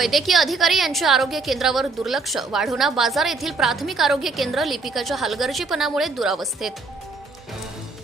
वैद्यकीय अधिकारी यांच्या आरोग्य केंद्रावर दुर्लक्ष. वाढोणा बाजार येथील प्राथमिक आरोग्य केंद्र लिपिकाच्या हलगर्जीपणामुळे दुरावस्थेत.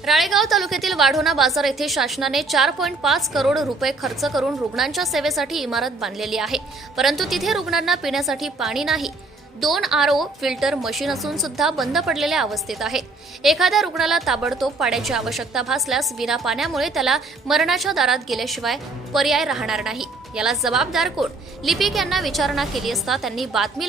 राळेगाव तालुक्यातील वाढोणा बाजार येथे शासनाने चार पॉईंट पाच करोड रुपये खर्च करून रुग्णांच्या सेवेसाठी इमारत बांधलेली आहे. परंतु तिथे रुग्णांना पिण्यासाठी पाणी नाही. दोन आर ओ फिल्टर मशीन असून सुद्धा बंद पडलेल्या अवस्थेत आहेत. एखाद्या रुग्णाला ताबडतोब पाण्याची आवश्यकता भासल्यास विना पाण्यामुळे त्याला मरणाच्या दारात गेल्याशिवाय पर्याय राहणार नाही. याला जबाबदार कोण? लिपिक यांना विचारणा केली असता त्यांनी बातमी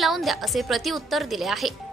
लावून द्या असे प्रतिउत्तर दिले आहे.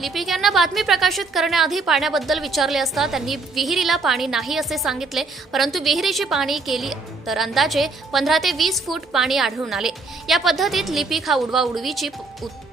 लिपिक यांना बातमी प्रकाशित करण्याआधी पाण्याबद्दल विचारले असता त्यांनी विहिरीला पाणी नाही असे सांगितले परंतु विहिरीची पाणी केली तर अंदाजे पंधरा ते वीस फूट पाणी आढळून आले. या पद्धतीत लिपिक हा उडवा उडवीची उत-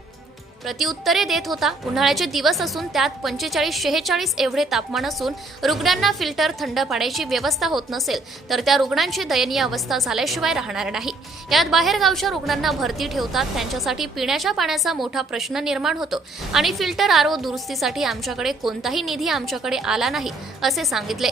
प्रतिउत्तरे देत होता. उन्हाळ्याचे दिवस असून त्यात पंचेचाळीस शेहेचाळीस एवढे तापमान असून रुग्णांना फिल्टर थंड पाण्याची व्यवस्था होत नसेल तर त्या रुग्णांची दयनीय अवस्था झाल्याशिवाय राहणार नाही. यात बाहेरगावच्या रुग्णांना भरती ठेवतात त्यांच्यासाठी पिण्याच्या पाण्याचा मोठा प्रश्न निर्माण होतो आणि फिल्टर आरो दुरुस्तीसाठी आमच्याकडे कोणताही निधी आमच्याकडे आला नाही असे सांगितले.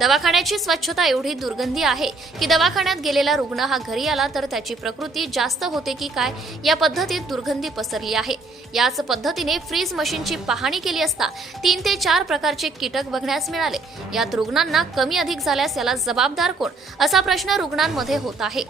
दवाखान्याची स्वच्छता एवढी दुर्गंधी आहे की दवाखान्यात गेलेला रुग्ण हा घरी आला तर त्याची प्रकृती जास्त होते की काय या पद्धतीत दुर्गंधी पसरली आहे. याच पद्धतीने फ्रीज मशीनची पाहणी केली असता तीन ते चार प्रकारचे कीटक बघण्यास मिळाले. यात रुग्णांना कमी अधिक झाल्यास याला जबाबदार कोण? असा प्रश्न रुग्णांमध्ये होत आहे.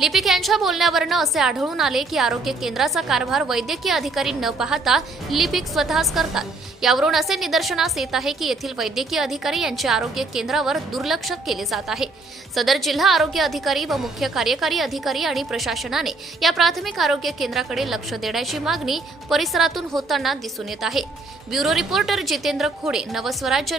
लिपिक यांच्या बोलण्यावरनं असे आढळून आले की आरोग्य केंद्राचा कारभार वैद्यकीय अधिकारी न पाहता लिपिक स्वतःच करतात. यावरून असे निदर्शनास येत आहे की येथील वैद्यकीय अधिकारी यांच्या आरोग्य केंद्रावर दुर्लक्ष केले जात आहे. सदर जिल्हा आरोग्य अधिकारी व मुख्य कार्यकारी अधिकारी आणि प्रशासनाने या प्राथमिक आरोग्य केंद्राकडे लक्ष देण्याची मागणी परिसरातून होताना दिसून येत आहे. Bureau reporter Jitendra Khode Navswarajya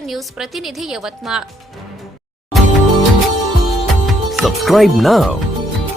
news प्रतिनिधी यवतमाळ. सबस्क्राईब नाव